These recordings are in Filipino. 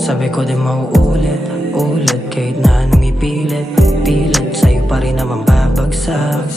Sabi ko di mauulit, ulit Kahit na anong ipilit, pilit Sa'yo pa rin naman babagsak.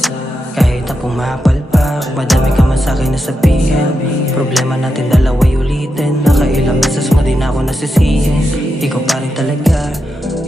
Kahit na pumapalpak Madami ka man sa'kin na sabihin Problema natin dalawa'y ulitin. Nakailang beses mo din ako nasisihin. Ikaw pa rin talaga,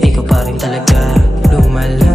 ikaw pa rin talaga. Lumalalim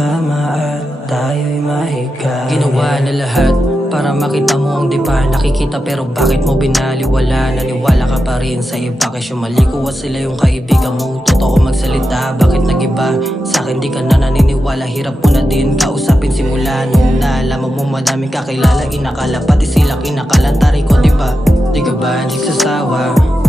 kama at tayo'y mahiga Ginawa na lahat para makita mo ang di nakikita Pero bakit mo binaliwala? Naniwala ka pa rin sa iba Kasi maliko at sila yung kaibigan mo Totoo magsalita, bakit nagiba? Sa akin di ka na naniniwala Hirap mo na din kausapin simula Nung naalaman mo madaming kakilala Inakala pati sila kinakalantari ko di ba? Di ka ba hindi sasawa?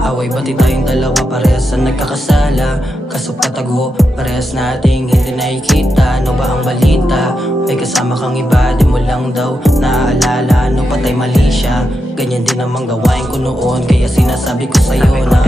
Away bati tayong dalawa parehas na nagkakasala. Kaso patago parehas nating hindi nakikita. Ano ba ang balita? May kasama kang iba di mo lang daw naaalala. Ano patay mali siya? Ganyan din namang gawain ko noon. Kaya sinasabi ko sa'yo na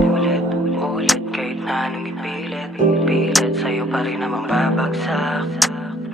Ulit, ulit kahit na anong ipilit Pilit sa'yo pa rin namang babagsak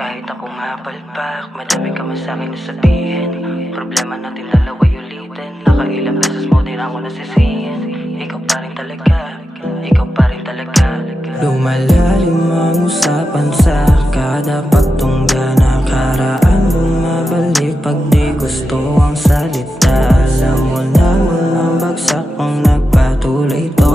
kahit ako nga palpak Madami ka man sa'kin na sabihin Problema natin dalawa'y ulitin Nakailang beses mo din ako nasisihin. Ikaw pa rin talaga Ikaw pa rin talaga. Lumalalim ang usapan sa kada pagtungga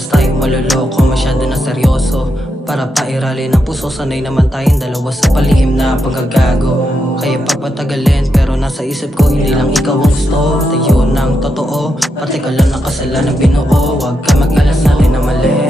parehas tayong maloloko Masyado na seryoso. Para pairali ng puso Sanay naman tayong dalawa sa palihim na pagkagago Kaya papatagalin Pero nasa isip ko hindi lang ikaw ang gusto. Tayo ng totoo Pati ka lang nakasala ng binuo. Huwag ka mag-alas natin na mali.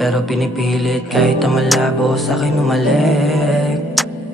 Pero pinipilit kahit na malabo sa akin umalik.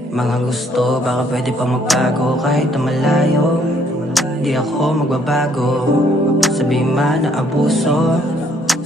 Mga gusto baka pwede pa magbago. Kahit na malayo Di ako magbabago. Sabi man na abuso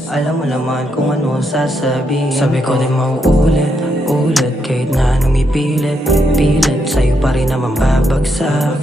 Alam mo naman kung ano sasabihin. Sabi ko di mauulit, ulit Kahit na anong ipilit, pilit Sa'yo pa rin naman babagsak.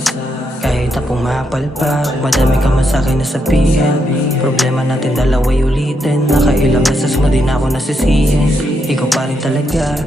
Kahit na pumapalpak Madami ka man sa'kin na sabihin Problema natin dalawa'y ulitin. Nakailang beses mo din ako nasisihin. Ikaw pa rin talaga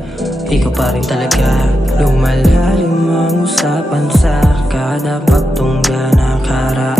Ikaw pa rin talaga. Lumalalim ang usapan sa kada pagtungga Nakaraan bumabalik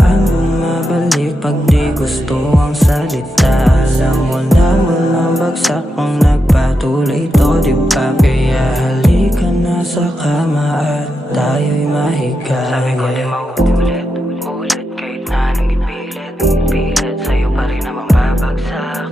Alam mo naman ang bagsak ang nagpatuloy to di ba? Kaya halika na sa kama at tayo'y mahiga. Sabi ko di mauulit, ulit Kahit na anong ipilit, pilit Sa'yo pa rin namang babagsak.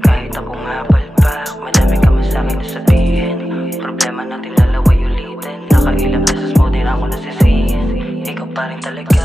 Kahit ako nga palpak Madami ka man sa'kin na sabihin. Problema natin dalawa'y ulitin. Nakailang beses mo din ako nasisihin. Ikaw pa rin talaga,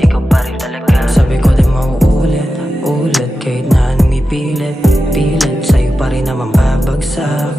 ikaw pa rin talaga. Sabi ko di mauulit, ulit Kahit na anong ipilit, pilit. Sa'yo pa rin naman babagsak.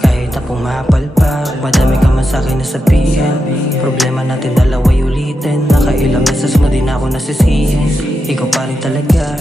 Kahit na pumapalpak Madami ka man sa'kin na sabihin Problema natin dalawa'y ulitin. Nakailang beses mo din ako nasisihin. Ikaw pa rin talaga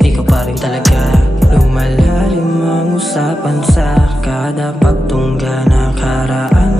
Ikaw pa rin talaga. Lumalalim ang usapan sa kada pagtungga Nakaraan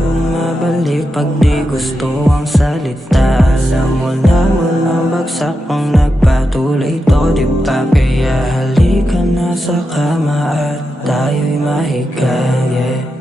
pag di gusto ang salita Alam mo naman ang bagsak ang nagpatuloy to di ba? Kaya halika na sa kama at tayo'y mahiga yeah.